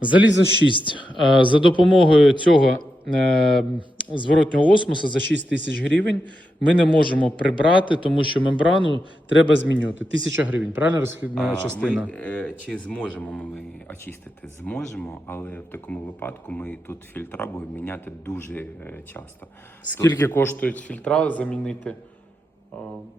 Залізо 6. Е, За допомогою цього е, зворотнього осмосу за 6 тисяч гривень ми не можемо прибрати, тому що мембрану треба змінювати. Тисяча гривень, правильно розхідна А, частина? Ми, е, чи зможемо ми очистити? Зможемо, але в такому випадку ми тут фільтра будемо міняти дуже часто. Скільки коштують фільтра замінити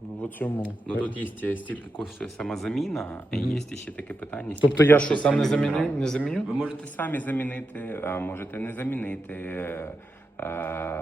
в цьому? Ну тут є стільки коштує сама заміна, і є ще таке питання. Тобто я що сам не заміню? Не заміню? Ви можете самі замінити, а можете не замінити.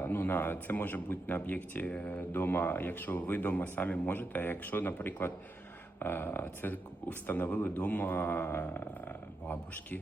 Ну, на, це може бути на об'єкті вдома, якщо ви вдома самі можете. А якщо, наприклад, це встановили вдома бабушки,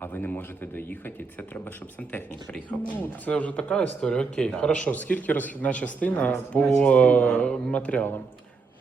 а ви не можете доїхати, і це треба, щоб сантехнік приїхав. Ну, це вже така історія. Окей, Да. хорошо. Скільки розхідна частина Розхідна по частина. е, матеріалам?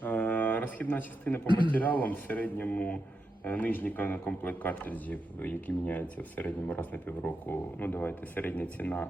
Е, Розхідна частина по матеріалам в середньому е, нижній кон- комплект картриджів, які міняються в середньому раз на півроку. Ну, давайте середня ціна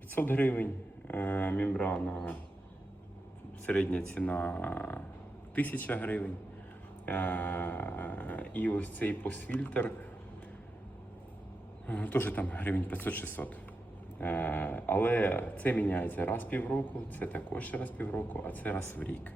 500 гривень, е, мембрана, середня ціна 1000 гривень. Е, І ось цей постфільтр теж там гривень 500-600. Е, Але це міняється раз в півроку, це також раз в півроку, а це раз в рік.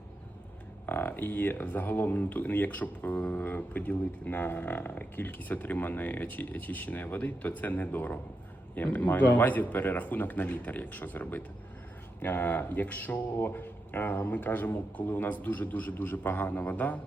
І загалом, ну, якщо е, поділити на кількість отриманої очищеної води, то це недорого. Я Ну, маю на увазі перерахунок на літр, якщо зробити. Якщо ми кажемо, коли у нас дуже дуже дуже погана вода,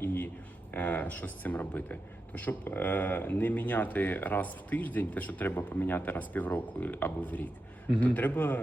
і е, що з цим робити, то щоб е, не міняти раз в тиждень, те, що треба поміняти раз в півроку або в рік, Мгм. то треба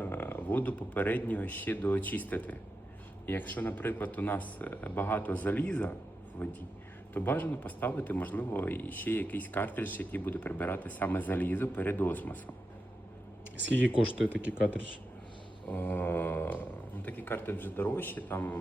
воду попередньо ще доочистити. І Якщо, наприклад, у нас багато заліза в воді, то бажано поставити, можливо, ще якийсь картридж, який буде прибирати саме залізо перед осмосом. Скільки коштує такий картридж? Е, Ну, такі карти вже дорожчі, там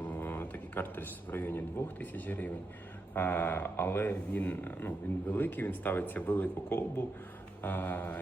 такий картридж в районі 2000 гривень. Е, Але він, ну, він великий, він ставиться в велику колбу. е,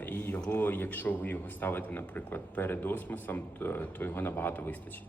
І його, якщо ви його ставите, наприклад, перед осмосом, то, то його набагато вистачить.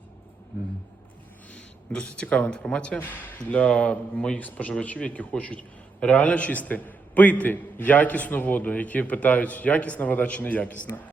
Досить цікава інформація для моїх споживачів, які хочуть реально чисти, пити якісну воду, які питають, якісна вода чи не якісна.